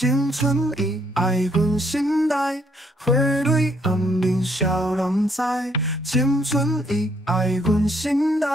青春意爱阮心内，花蕊暗面笑人知。青春意爱阮心内，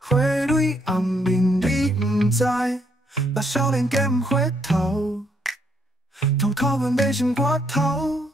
花蕊暗面你毋知。那少年加毋回头，痛哭阮内心肝头。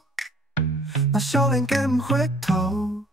那少年加毋回头，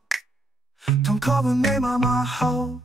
痛哭阮的妈妈好。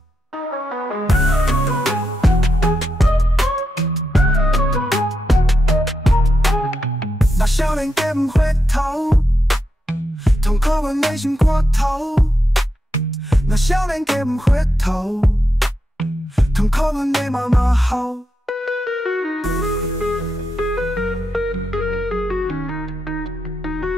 痛哭阮内心肝头。那少年加唔回头，痛哭阮的妈妈好。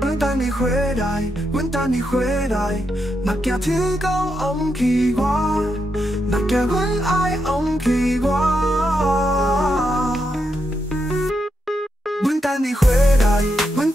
阮等你回来，阮等你回来。若惊天公忘记我，若惊阮爱忘记我。阮等你回来，阮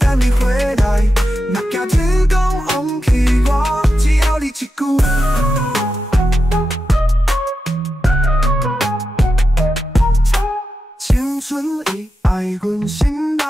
春已爱阮心内，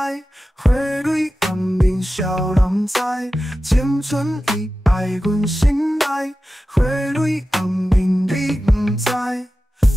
花蕊暗面笑人知。青春已爱阮心内，花蕊暗面你毋知。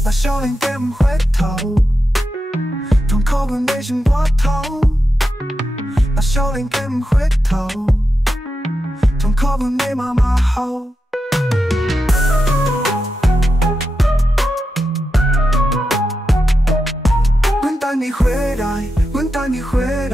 那少年加毋回头。痛哭阮内心肝头，那少年加毋回头，痛哭阮的妈妈好。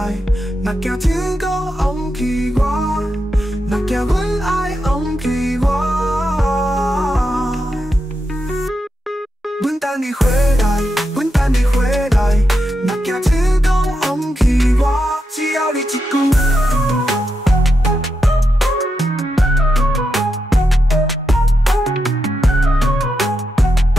回来，若惊天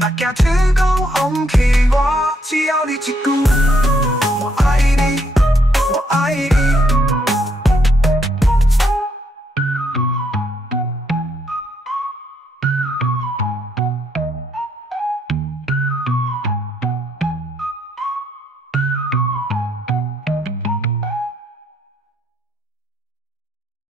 目镜像狗放开我只要你一句